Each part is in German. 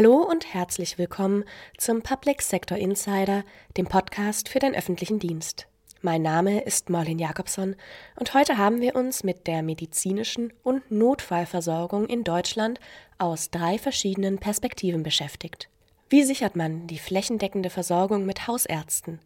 Hallo und herzlich willkommen zum Public Sector Insider, dem Podcast für den öffentlichen Dienst. Mein Name ist Marlin Jakobson und heute haben wir uns mit der medizinischen und Notfallversorgung in Deutschland aus drei verschiedenen Perspektiven beschäftigt. Wie sichert man die flächendeckende Versorgung mit Hausärzten?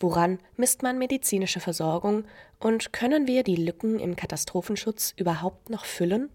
Woran misst man medizinische Versorgung und können wir die Lücken im Katastrophenschutz überhaupt noch füllen?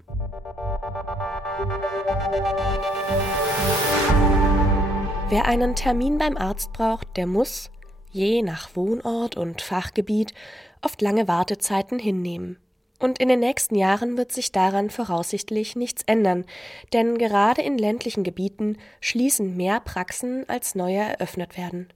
Wer einen Termin beim Arzt braucht, der muss, je nach Wohnort und Fachgebiet, oft lange Wartezeiten hinnehmen. Und in den nächsten Jahren wird sich daran voraussichtlich nichts ändern, denn gerade in ländlichen Gebieten schließen mehr Praxen als neue eröffnet werden.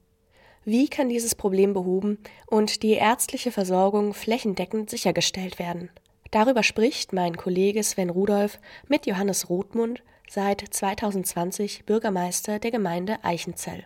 Wie kann dieses Problem behoben und die ärztliche Versorgung flächendeckend sichergestellt werden? Darüber spricht mein Kollege Sven Rudolph mit Johannes Rothmund, seit 2020 Bürgermeister der Gemeinde Eichenzell.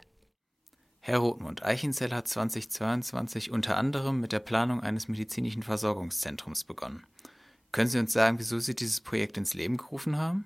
Herr Rothmund, Eichenzell hat 2022 unter anderem mit der Planung eines medizinischen Versorgungszentrums begonnen. Können Sie uns sagen, wieso Sie dieses Projekt ins Leben gerufen haben?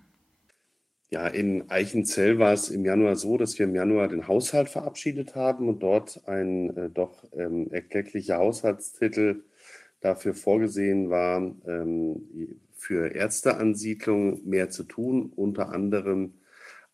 Ja, in Eichenzell war es im Januar so, dass wir im Januar den Haushalt verabschiedet haben und dort ein äh, doch ähm, erklecklicher Haushaltstitel dafür vorgesehen war, ähm, für Ärzteansiedlung mehr zu tun, unter anderem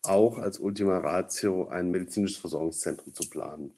auch als Ultima Ratio ein medizinisches Versorgungszentrum zu planen.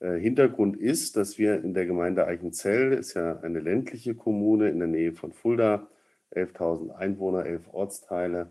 Äh, Hintergrund ist, dass wir in der Gemeinde Eichenzell, ist ja eine ländliche Kommune in der Nähe von Fulda, 11.000 Einwohner, 11 Ortsteile,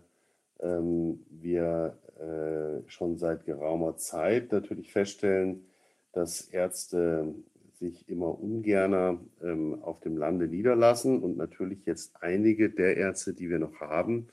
ähm, wir äh, schon seit geraumer Zeit natürlich feststellen, dass Ärzte sich immer ungerner ähm, auf dem Lande niederlassen und natürlich jetzt einige der Ärzte, die wir noch haben,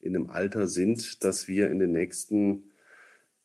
in einem Alter sind, dass wir in den nächsten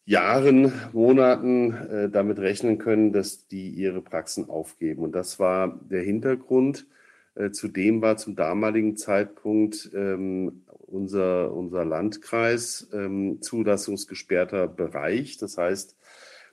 Jahren, Monaten äh, damit rechnen können, dass die ihre Praxen aufgeben. Und das war der Hintergrund. Äh, zudem war zum damaligen Zeitpunkt ähm, unser, unser Landkreis ähm, zulassungsgesperrter Bereich. Das heißt,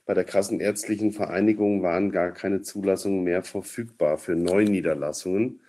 bei der Kassenärztlichen Vereinigung waren gar keine Zulassungen mehr verfügbar für Neuniederlassungen,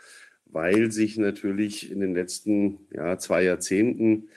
weil sich natürlich in den letzten ja, zwei Jahrzehnten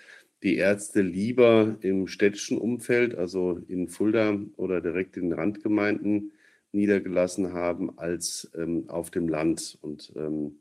die Ärzte lieber im städtischen Umfeld, also in Fulda oder direkt in den Randgemeinden, niedergelassen haben als ähm, auf dem Land. Und ähm,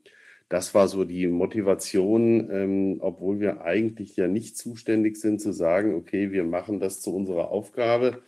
das war so die Motivation, ähm, obwohl wir eigentlich ja nicht zuständig sind, zu sagen, okay, wir machen das zu unserer Aufgabe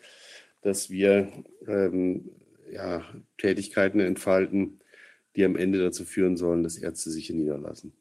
dass wir ähm, ja, Tätigkeiten entfalten, die am Ende dazu führen sollen, dass Ärzte sich hier niederlassen.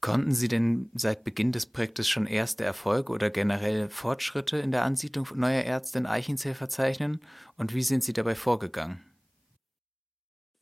Konnten Sie denn seit Beginn des Projektes schon erste Erfolge oder generell Fortschritte in der Ansiedlung neuer Ärzte in Eichenzell verzeichnen? Und wie sind Sie dabei vorgegangen?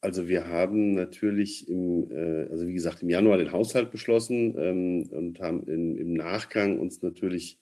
Also wir haben natürlich im, äh, also wie gesagt, im Januar den Haushalt beschlossen ähm, und haben in, im Nachgang uns natürlich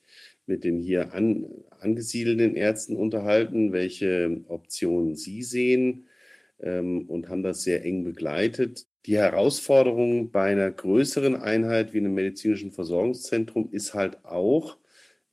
mit den hier an, angesiedelten Ärzten unterhalten, welche Optionen sie sehen ähm, und haben das sehr eng begleitet. Die Herausforderung bei einer größeren Einheit wie einem medizinischen Versorgungszentrum ist halt auch,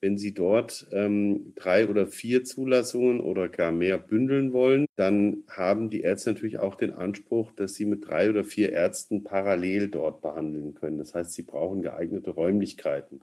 wenn Sie dort ähm, drei oder vier Zulassungen oder gar mehr bündeln wollen, dann haben die Ärzte natürlich auch den Anspruch, dass sie mit drei oder vier Ärzten parallel dort behandeln können. Das heißt, sie brauchen geeignete Räumlichkeiten.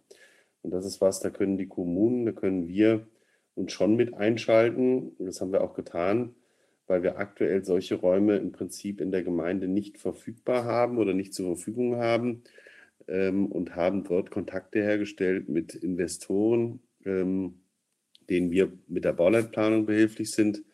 Und das ist was, da können die Kommunen, da können wir uns schon mit einschalten. Und das haben wir auch getan, weil wir aktuell solche Räume im Prinzip in der Gemeinde nicht verfügbar haben oder nicht zur Verfügung haben ähm, und haben dort Kontakte hergestellt mit Investoren, ähm, denen wir mit der Bauleitplanung behilflich sind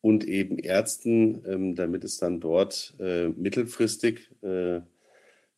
und eben Ärzten, ähm, damit es dann dort äh, mittelfristig äh,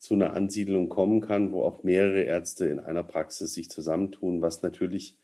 zu einer Ansiedlung kommen kann, wo auch mehrere Ärzte in einer Praxis sich zusammentun, was natürlich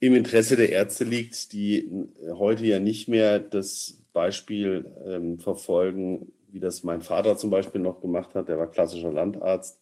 im Interesse der Ärzte liegt, die heute ja nicht mehr das Beispiel ähm, verfolgen, wie das mein Vater zum Beispiel noch gemacht hat, der war klassischer Landarzt,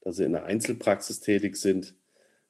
dass sie in einer Einzelpraxis tätig sind,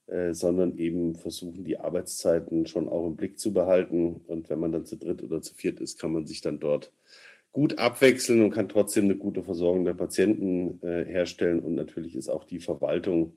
äh, sondern eben versuchen, die Arbeitszeiten schon auch im Blick zu behalten. Und wenn man dann zu dritt oder zu viert ist, kann man sich dann dort gut abwechseln und kann trotzdem eine gute Versorgung der Patienten äh, herstellen. Und natürlich ist auch die Verwaltung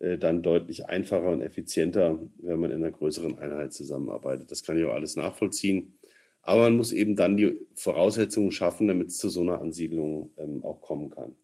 äh, dann deutlich einfacher und effizienter, wenn man in einer größeren Einheit zusammenarbeitet. Das kann ich auch alles nachvollziehen. Aber man muss eben dann die Voraussetzungen schaffen, damit es zu so einer Ansiedlung ähm, auch kommen kann.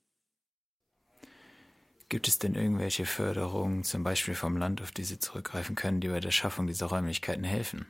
Gibt es denn irgendwelche Förderungen, zum Beispiel vom Land, auf die Sie zurückgreifen können, die bei der Schaffung dieser Räumlichkeiten helfen?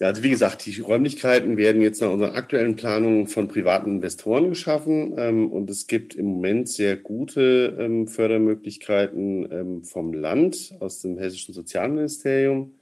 Ja, also wie gesagt, die Räumlichkeiten werden jetzt nach unseren aktuellen Planungen von privaten Investoren geschaffen ähm, und es gibt im Moment sehr gute ähm, Fördermöglichkeiten ähm, vom Land aus dem Hessischen Sozialministerium.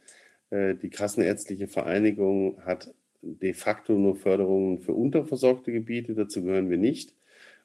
Äh, die Kassenärztliche Vereinigung hat de facto nur Förderungen für unterversorgte Gebiete, dazu gehören wir nicht.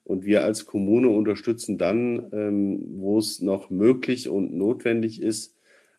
Und wir als Kommune unterstützen dann, ähm, wo es noch möglich und notwendig ist,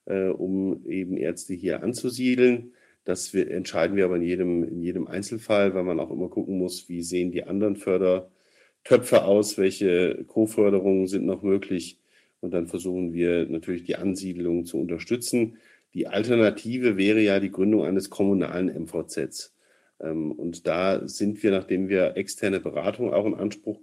äh, um eben Ärzte hier anzusiedeln. Das wir, entscheiden wir aber in jedem, in jedem Einzelfall, weil man auch immer gucken muss, wie sehen die anderen Fördertöpfe aus, welche Co-Förderungen sind noch möglich. Und dann versuchen wir natürlich die Ansiedlung zu unterstützen. Die Alternative wäre ja die Gründung eines kommunalen MVZs. Ähm, und da sind wir, nachdem wir externe Beratung auch in Anspruch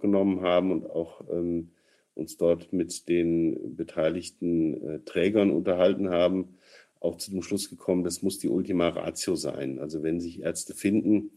genommen haben und auch ähm, uns dort mit den beteiligten äh, Trägern unterhalten haben, auch zu dem Schluss gekommen, das muss die Ultima Ratio sein. Also wenn sich Ärzte finden,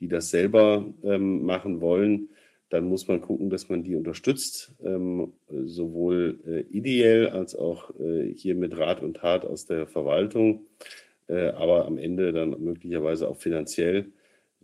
die das selber ähm, machen wollen, dann muss man gucken, dass man die unterstützt, ähm, sowohl äh, ideell als auch äh, hier mit Rat und Tat aus der Verwaltung, äh, aber am Ende dann möglicherweise auch finanziell,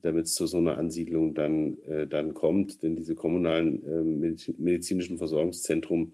damit es zu so einer Ansiedlung dann, äh, dann kommt. Denn diese kommunalen ähm, medizinischen Versorgungszentren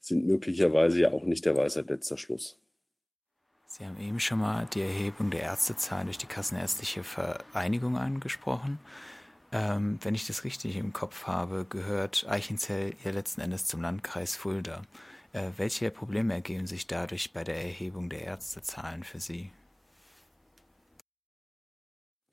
sind möglicherweise ja auch nicht der Weisheit letzter Schluss. Sie haben eben schon mal die Erhebung der Ärztezahlen durch die Kassenärztliche Vereinigung angesprochen. Ähm, wenn ich das richtig im Kopf habe, gehört Eichenzell ja letzten Endes zum Landkreis Fulda. Äh, welche Probleme ergeben sich dadurch bei der Erhebung der Ärztezahlen für Sie?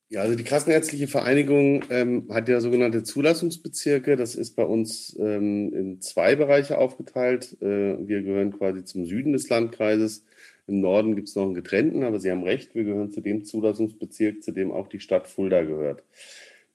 Ja, also die Kassenärztliche Vereinigung ähm, hat ja sogenannte Zulassungsbezirke. Das ist bei uns ähm, in zwei Bereiche aufgeteilt. Äh, wir gehören quasi zum Süden des Landkreises. Im Norden gibt es noch einen getrennten, aber Sie haben recht, wir gehören zu dem Zulassungsbezirk, zu dem auch die Stadt Fulda gehört.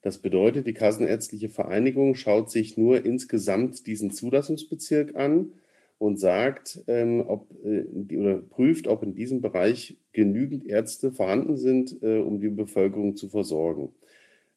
Das bedeutet, die Kassenärztliche Vereinigung schaut sich nur insgesamt diesen Zulassungsbezirk an und sagt, ähm, ob äh, oder prüft, ob in diesem Bereich genügend Ärzte vorhanden sind, äh, um die Bevölkerung zu versorgen.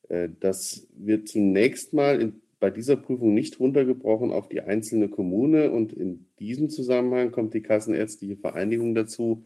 Äh, das wird zunächst mal in bei dieser Prüfung nicht runtergebrochen auf die einzelne Kommune. Und in diesem Zusammenhang kommt die Kassenärztliche Vereinigung dazu,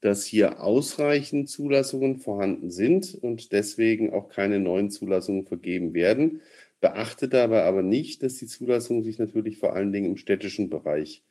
dass hier ausreichend Zulassungen vorhanden sind und deswegen auch keine neuen Zulassungen vergeben werden. Beachtet dabei aber nicht, dass die Zulassungen sich natürlich vor allen Dingen im städtischen Bereich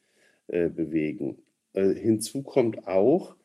äh, bewegen. Äh, hinzu kommt auch,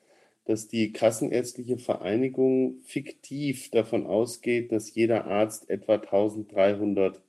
dass die Kassenärztliche Vereinigung fiktiv davon ausgeht, dass jeder Arzt etwa 1300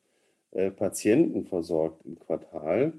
äh, Patienten versorgt im Quartal.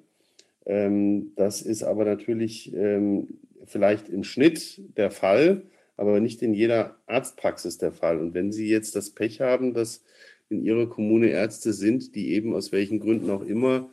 Ähm, das ist aber natürlich ähm, vielleicht im Schnitt der Fall, aber nicht in jeder Arztpraxis der Fall. Und wenn Sie jetzt das Pech haben, dass in Ihrer Kommune Ärzte sind, die eben aus welchen Gründen auch immer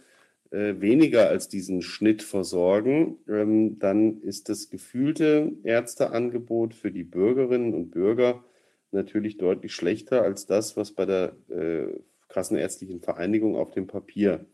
äh, weniger als diesen Schnitt versorgen, ähm, dann ist das gefühlte Ärzteangebot für die Bürgerinnen und Bürger natürlich deutlich schlechter als das, was bei der äh, Kassenärztlichen Vereinigung auf dem Papier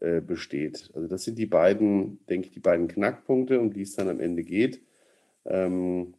äh, besteht. Also das sind die beiden, denke ich, die beiden Knackpunkte, um die es dann am Ende geht. Ähm,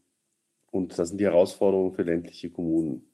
und das sind die Herausforderungen für ländliche Kommunen.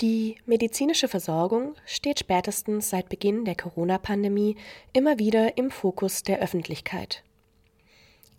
Die medizinische Versorgung steht spätestens seit Beginn der Corona-Pandemie immer wieder im Fokus der Öffentlichkeit.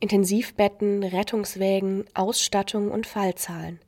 Intensivbetten, Rettungswägen, Ausstattung und Fallzahlen.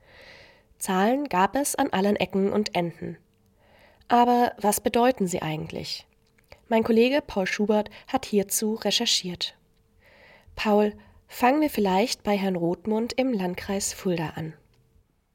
Zahlen gab es an allen Ecken und Enden. Aber was bedeuten sie eigentlich? Mein Kollege Paul Schubert hat hierzu recherchiert. Paul, fangen wir vielleicht bei Herrn Rothmund im Landkreis Fulda an.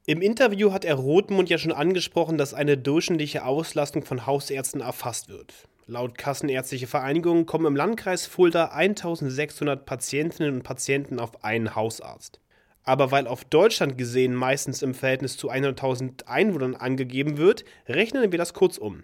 Im Interview hat Herr Rothmund ja schon angesprochen, dass eine durchschnittliche Auslastung von Hausärzten erfasst wird. Laut Kassenärztliche Vereinigung kommen im Landkreis Fulda 1600 Patientinnen und Patienten auf einen Hausarzt. Aber weil auf Deutschland gesehen meistens im Verhältnis zu 100.000 Einwohnern angegeben wird, rechnen wir das kurz um.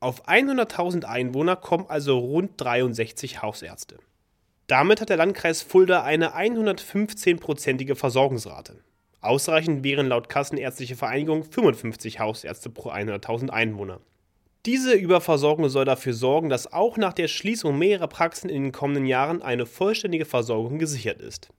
Auf 100.000 Einwohner kommen also rund 63 Hausärzte. Damit hat der Landkreis Fulda eine 115-prozentige Versorgungsrate. Ausreichend wären laut Kassenärztliche Vereinigung 55 Hausärzte pro 100.000 Einwohner. Diese Überversorgung soll dafür sorgen, dass auch nach der Schließung mehrerer Praxen in den kommenden Jahren eine vollständige Versorgung gesichert ist.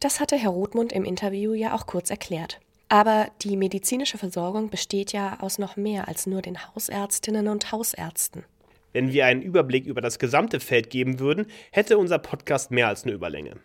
Das hatte Herr Rothmund im Interview ja auch kurz erklärt. Aber die medizinische Versorgung besteht ja aus noch mehr als nur den Hausärztinnen und Hausärzten. Wenn wir einen Überblick über das gesamte Feld geben würden, hätte unser Podcast mehr als eine Überlänge.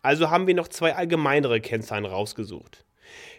Also haben wir noch zwei allgemeinere Kennzahlen rausgesucht.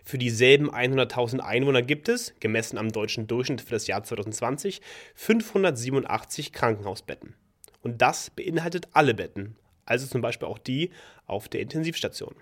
Für dieselben 100.000 Einwohner gibt es, gemessen am deutschen Durchschnitt für das Jahr 2020, 587 Krankenhausbetten. Und das beinhaltet alle Betten, also zum Beispiel auch die auf der Intensivstation.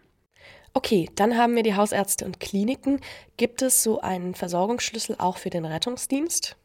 Okay, dann haben wir die Hausärzte und Kliniken. Gibt es so einen Versorgungsschlüssel auch für den Rettungsdienst?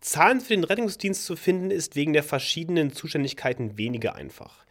Zahlen für den Rettungsdienst zu finden ist wegen der verschiedenen Zuständigkeiten weniger einfach.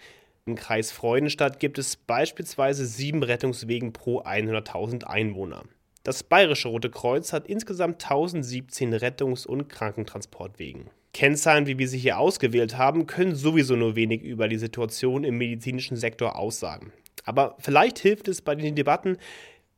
Im Kreis Freudenstadt gibt es beispielsweise sieben Rettungswegen pro 100.000 Einwohner. Das Bayerische Rote Kreuz hat insgesamt 1017 Rettungs- und Krankentransportwegen. Kennzahlen, wie wir sie hier ausgewählt haben, können sowieso nur wenig über die Situation im medizinischen Sektor aussagen. Aber vielleicht hilft es bei den Debatten,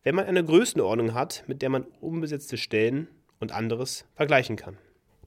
wenn man eine Größenordnung hat, mit der man unbesetzte Stellen und anderes vergleichen kann.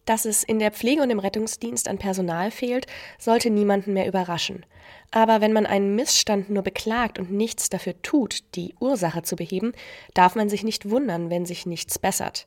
Dass es in der Pflege und im Rettungsdienst an Personal fehlt, sollte niemanden mehr überraschen. Aber wenn man einen Missstand nur beklagt und nichts dafür tut, die Ursache zu beheben, darf man sich nicht wundern, wenn sich nichts bessert.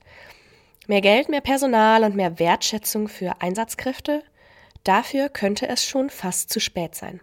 Mehr Geld, mehr Personal und mehr Wertschätzung für Einsatzkräfte? Dafür könnte es schon fast zu spät sein.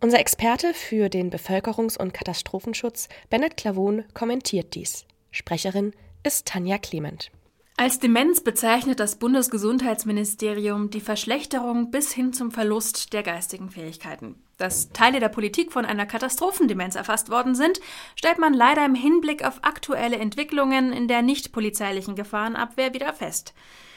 Unser Experte für den Bevölkerungs- und Katastrophenschutz, Bennett Clavon, kommentiert dies. Sprecherin ist Tanja Clement. Als Demenz bezeichnet das Bundesgesundheitsministerium die Verschlechterung bis hin zum Verlust der geistigen Fähigkeiten. Dass Teile der Politik von einer Katastrophendemenz erfasst worden sind, stellt man leider im Hinblick auf aktuelle Entwicklungen in der nicht polizeilichen Gefahrenabwehr wieder fest.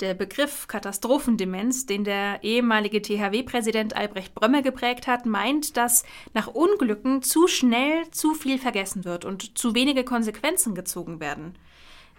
Der Begriff Katastrophendemenz, den der ehemalige THW-Präsident Albrecht Brömme geprägt hat, meint, dass nach Unglücken zu schnell zu viel vergessen wird und zu wenige Konsequenzen gezogen werden.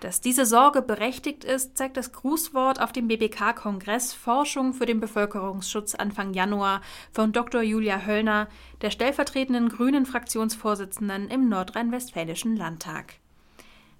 Dass diese Sorge berechtigt ist, zeigt das Grußwort auf dem BBK-Kongress Forschung für den Bevölkerungsschutz Anfang Januar von Dr. Julia Höllner, der stellvertretenden grünen Fraktionsvorsitzenden im nordrhein-westfälischen Landtag.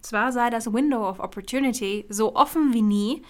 Zwar sei das Window of Opportunity so offen wie nie,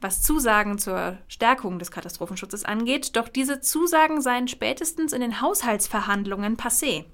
was Zusagen zur Stärkung des Katastrophenschutzes angeht, doch diese Zusagen seien spätestens in den Haushaltsverhandlungen passé.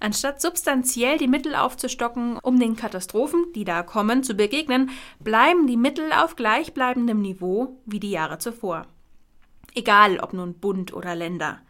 Anstatt substanziell die Mittel aufzustocken, um den Katastrophen, die da kommen, zu begegnen, bleiben die Mittel auf gleichbleibendem Niveau wie die Jahre zuvor. Egal ob nun Bund oder Länder.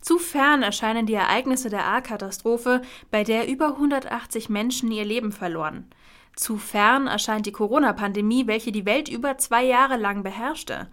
Zu fern erscheinen die Ereignisse der A-Katastrophe, bei der über 180 Menschen ihr Leben verloren. Zu fern erscheint die Corona-Pandemie, welche die Welt über zwei Jahre lang beherrschte.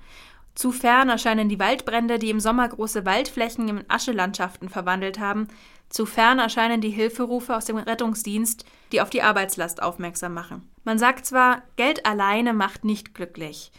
Zu fern erscheinen die Waldbrände, die im Sommer große Waldflächen in Aschelandschaften verwandelt haben. Zu fern erscheinen die Hilferufe aus dem Rettungsdienst, die auf die Arbeitslast aufmerksam machen. Man sagt zwar, Geld alleine macht nicht glücklich,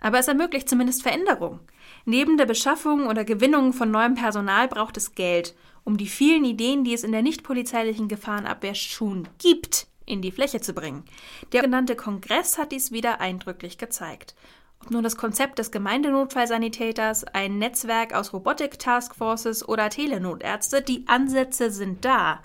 aber es ermöglicht zumindest Veränderung. Neben der Beschaffung oder Gewinnung von neuem Personal braucht es Geld, um die vielen Ideen, die es in der nichtpolizeilichen Gefahrenabwehr schon gibt, in die Fläche zu bringen. Der genannte Kongress hat dies wieder eindrücklich gezeigt. Ob nun das Konzept des Gemeindenotfallsanitäters, ein Netzwerk aus Robotik-Taskforces oder Telenotärzte, die Ansätze sind da.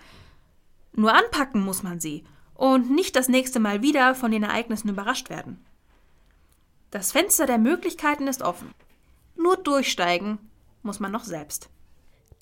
Nur anpacken muss man sie und nicht das nächste Mal wieder von den Ereignissen überrascht werden. Das Fenster der Möglichkeiten ist offen. Nur durchsteigen muss man noch selbst.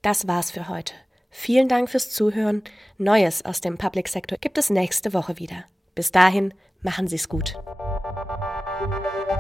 Das war's für heute. Vielen Dank fürs Zuhören. Neues aus dem Public Sector gibt es nächste Woche wieder. Bis dahin, machen Sie's gut.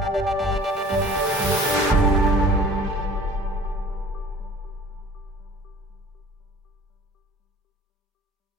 Thank you.